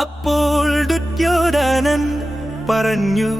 അപ്പോൾ ദുര്യോധനൻ പറഞ്ഞു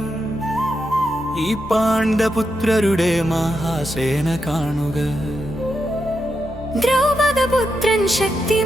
ഈ പാണ്ഡപുത്രരുടെ മഹാസേന കാണുക. ദ്രൗപദപുത്രൻ ശക്തിമാനായി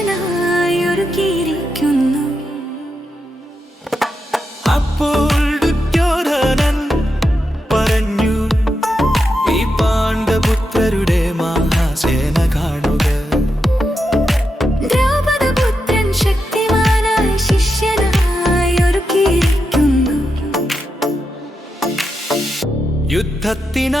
യുദ്ധത്തിനായി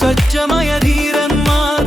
സജ്ജമായ ധീരന്മാർ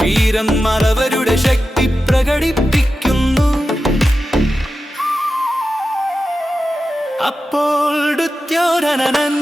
വീരന്മാർ അവരുടെ ശക്തി പ്രകടിപ്പിക്കുന്നു. അപ്പോൾ ദുര്യോധനൻ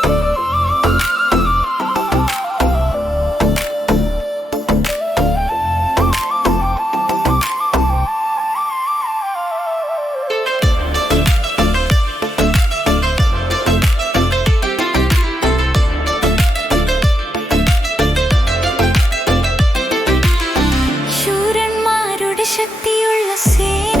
ശക്തിയുള്ള സേന.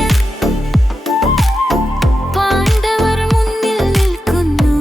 പാണ്ഡവർ മുന്നിൽ നിൽക്കുന്നു.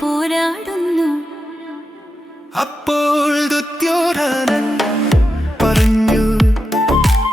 പോരാടുന്നു. അപ്പോൾ പറഞ്ഞു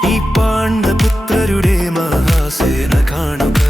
ഈ പാണ്ഡപുത്രരുടെ മഹാസേന കാണുക.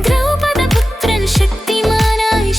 ദ്രൗപദപുത്രൻ ശക്തിമാനായ